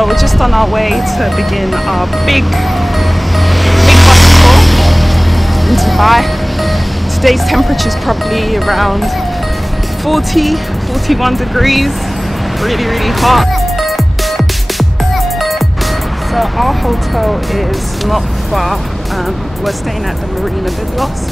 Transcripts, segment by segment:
So we're just on our way to begin our big, big bus tour in Dubai. Today's temperature is probably around 40, 41 degrees. Really, really hot. So our hotel is not far. Um, we're staying at the Marina Byblos,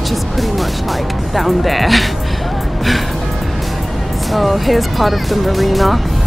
which is pretty much like down there. so here's part of the marina.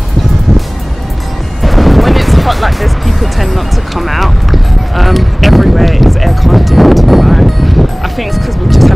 Not to come out. Um, everywhere is air conditioned. I think it's because we just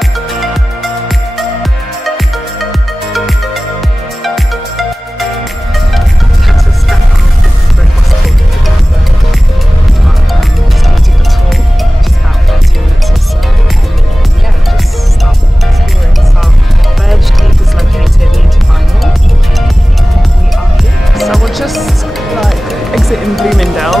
just like exiting Bloomingdale,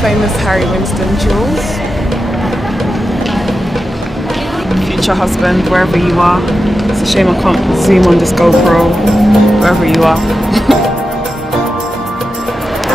famous Harry Winston jewels. Future husband, wherever you are. It's a shame I can't zoom on this GoPro, wherever you are.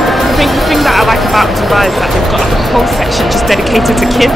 I think the thing that I like about Dubai is that they've got like a whole section just dedicated to kids,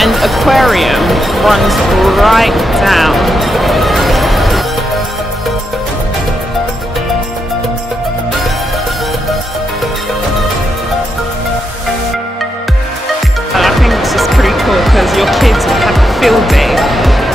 and aquarium runs right down.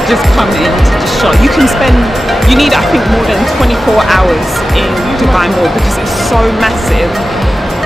Just come in to the shop. You can spend, you need I think more than 24 hours in Dubai Mall because it's so massive.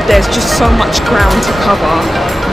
There's just so much ground to cover.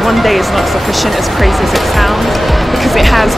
One day is not sufficient as crazy as it sounds because it has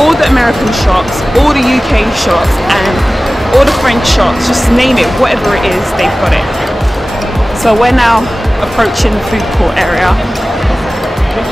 all the American shops, all the UK shops and all the French shops, just name it, whatever it is, they've got it. So we're now approaching the food court area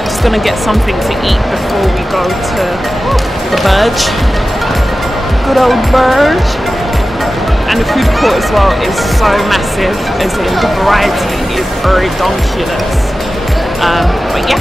just gonna get something to eat before we go to the Burj. Good old Burj. And the food court as well is so massive, as in the variety is very donkulous. Um, but yeah.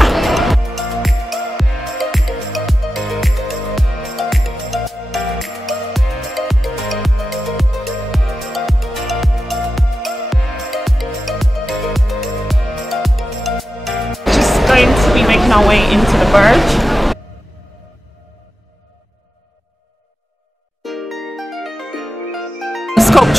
Just going to be making our way into the Burj.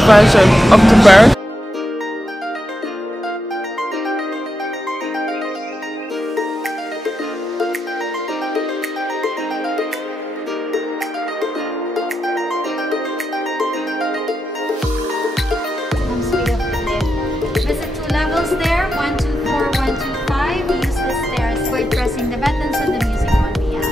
Version of the Burj.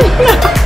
no.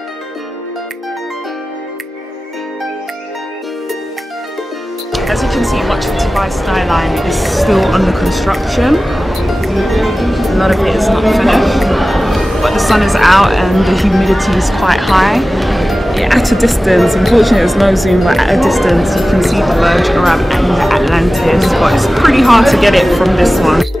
at a distance, unfortunately there's no zoom, but at a distance you can see the Burj around the Atlantis, but it's pretty hard to get it from this one.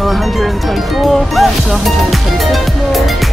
On 124, going to 125th floor.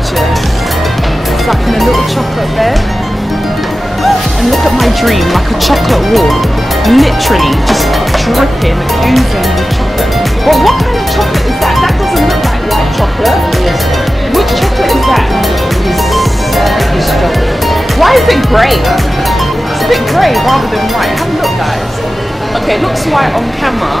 Grey rather than white. Have a look, guys. Okay, looks white on camera.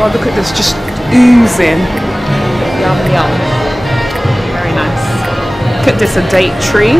Oh, look at this, just oozing. Yum, yum. Very nice. Look at this, a date tree.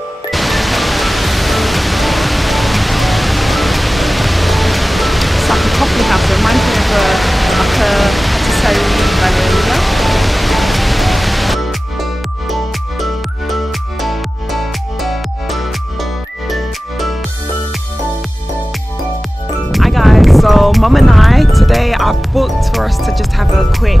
Hi guys, so mum and I today are booked for us to just have a quick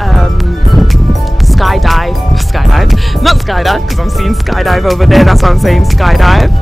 um, skydive, skydive, not skydive because I'm seeing skydive over there. That's why I'm saying skydive.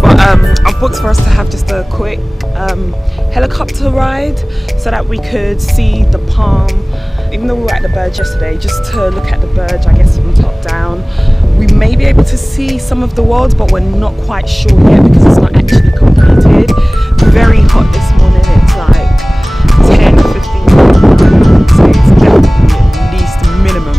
But um, I've booked for us to have just a quick um, helicopter ride so that we could see the palm. Even though we were at the Burj yesterday, just to look at the Burj, I guess from top down. We may be able to see some of the world, but we're not quite sure yet because it's not actually completed. Very hot this morning.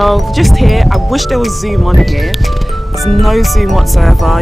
So just here, I wish there was zoom on here. There's no zoom whatsoever.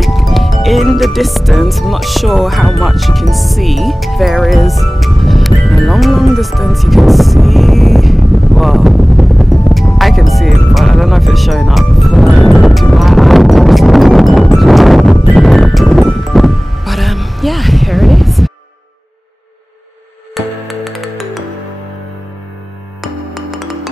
In the distance, I'm not sure how much you can see. There is a long, long distance you can see. Well,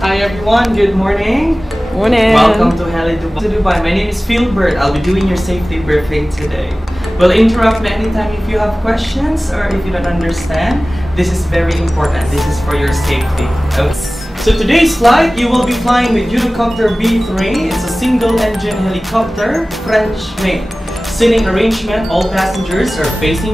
Hi everyone, good morning. Morning. Welcome to Heli Dubai. My name is Philbert. I'll be doing your safety briefing today. Well, interrupt me anytime if you have questions or if you don't understand. This is very important. This is for your safety. Okay. So today's flight, you will be flying with Eurocopter B3. It's a single-engine helicopter, French-made. Seating arrangement, all passengers are facing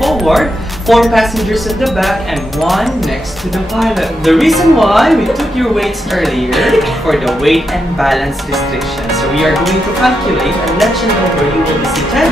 forward, four passengers at the back, and one next to the pilot. The reason why we took your weights earlier for the weight and balance restriction. So we are going to calculate and let you know where you will be seated.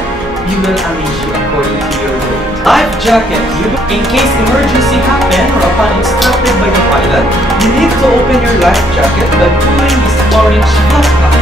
We will arrange you according to your weight. Life jacket. You, in case emergency happen or upon instructed by the pilot, you need to open your life jacket by pulling this orange flap up.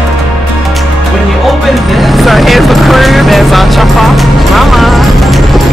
When you open this, So here's the crew, there's our chopper, Mama.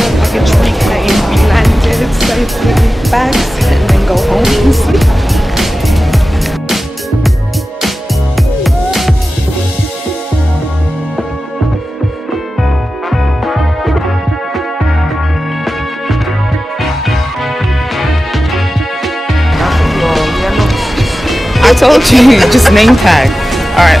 told you, just name tag. All right.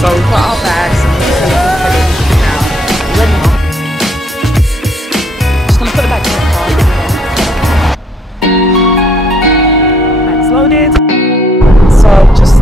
So we put our bags Just gonna put it back in the car. Bags loaded. So just